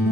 Okay,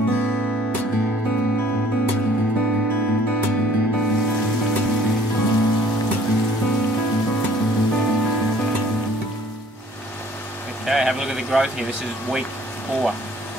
have a look at the growth here. This is week four,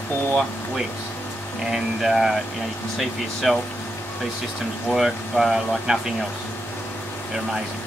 four weeks, and uh, you know you can see for yourself these systems work uh, like nothing else. They're amazing.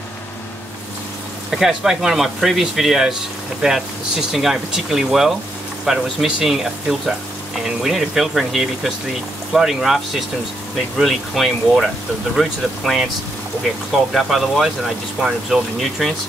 Okay, I spoke in one of my previous videos about the system going particularly well, but it was missing a filter. And we need a filter in here because the floating raft systems need really clean water. The, the roots of the plants will get clogged up otherwise and they just won't absorb the nutrients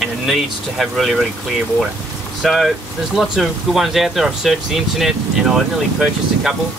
and it needs to have really, really clear water. So there's lots of good ones out there. I've searched the internet and I nearly purchased a couple.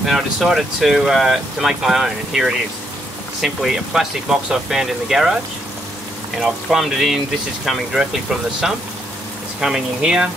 And I decided to, uh, to make my own and here it is. Simply a plastic box I found in the garage and I've plumbed it in. This is coming directly from the sump. It's coming in here,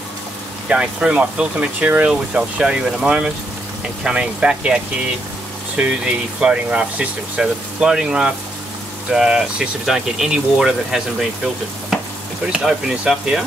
going through my filter material which I'll show you in a moment and coming back out here to the floating raft system. So the floating raft uh, systems don't get any water that hasn't been filtered. If I just open this up here,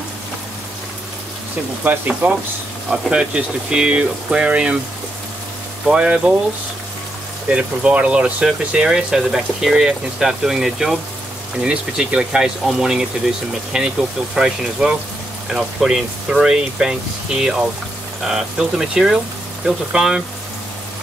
simple plastic box. I purchased a few aquarium bio balls that'll provide a lot of surface area so the bacteria can start doing their job. And in this particular case, I'm wanting it to do some mechanical filtration as well. And I've put in three banks here of uh, filter material, filter foam,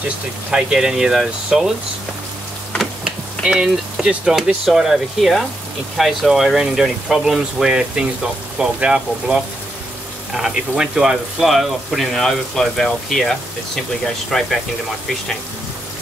just to take out any of those solids. And just on this side over here, in case I ran into any problems where things got clogged up or blocked, uh, if it went to overflow, I've put in an overflow valve here that simply goes straight back into my fish tank.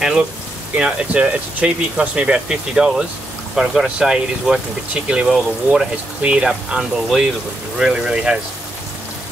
And look, you know, it's a, it's a cheapie, it cost me about $50, but I've got to say it is working particularly well. The water has cleared up unbelievably, it really, really has.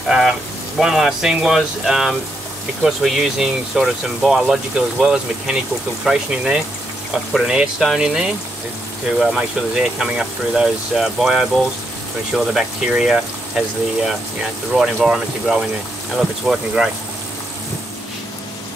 Um, one last thing was, um, because we're using sort of some biological as well as mechanical filtration in there, I've put an air stone in there to, to uh, make sure there's air coming up through those uh, bio balls to ensure the bacteria has the, uh, you know, the right environment to grow in there. And look, it's working great.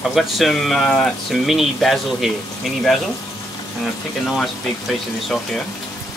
I've got some, uh, some mini basil here, mini basil. I'm going to pick a nice big piece of this off here.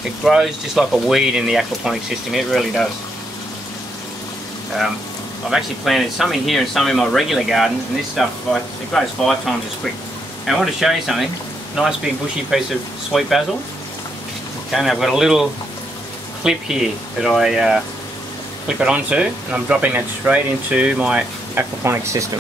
It grows just like a weed in the aquaponic system, it really does. Um, I've actually planted some in here and some in my regular garden, and this stuff, it grows five times as quick. And I want to show you something. Nice big bushy piece of sweet basil. Okay, and I've got a little clip here that I uh, clip it onto and I'm dropping that straight into my aquaponic system.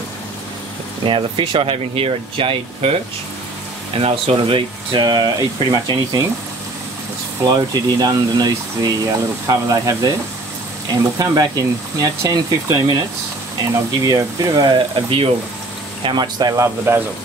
Now the fish I have in here are jade perch and they'll sort of eat, uh, eat pretty much anything that's floated in underneath the uh, little cover they have there and we'll come back in you know 10-15 minutes and I'll give you a bit of a, a view of how much they love the basil.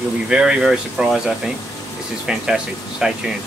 You'll be very very surprised I think. This is fantastic. Stay tuned.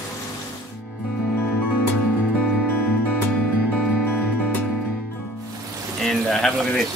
and uh, have a look at this.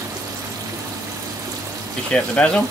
Fish out the basil,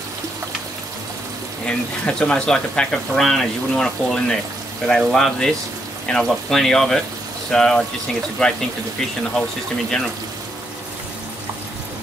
and it's almost like a pack of piranhas. You wouldn't want to fall in there, but they love this, and I've got plenty of it. So I just think it's a great thing for the fish and the whole system in general.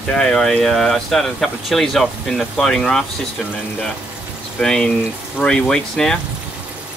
Okay, I, uh, started a couple of chilies off in the floating raft system, and uh, it's been three weeks now,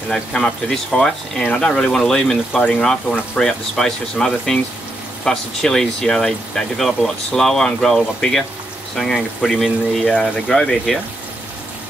and they've come up to this height. And I don't really want to leave them in the floating raft. I want to free up the space for some other things. Plus the chilies, you know, they, they develop a lot slower and grow a lot bigger. So I'm going to put him in the, uh, the grow bed here.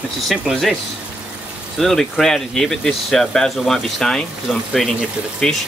It's as simple as this. It's a little bit crowded here, but this uh, basil won't be staying because I'm feeding it to the fish.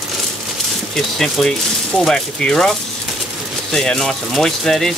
Just simply pull back a few rocks. see how nice and moist that is.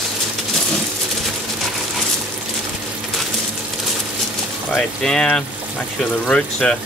Lay it down, make sure the roots are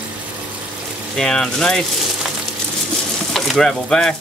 down underneath. Put the gravel back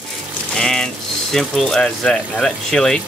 and simple as that. Now that chili,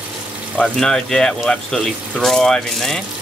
I've no doubt will absolutely thrive in there.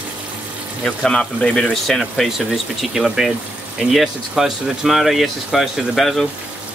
He'll come up and be a bit of a centerpiece of this particular bed. And yes, it's close to the tomato, yes, it's close to the basil,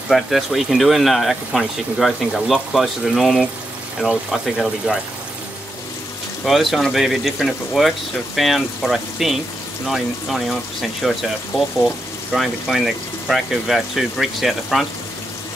but that's what you can do in uh, aquaponics. You can grow things a lot closer than normal, and I'll, i think that'll be great. Well, this one will be a bit different if it works. I've found what I think, 99% sure it's a pawpaw growing between the crack of uh, two bricks out the front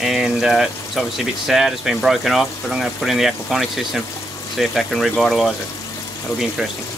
and uh, it's obviously a bit sad, it's been broken off, but I'm going to put in the aquaponic system, see if that can revitalise it. That'll be interesting.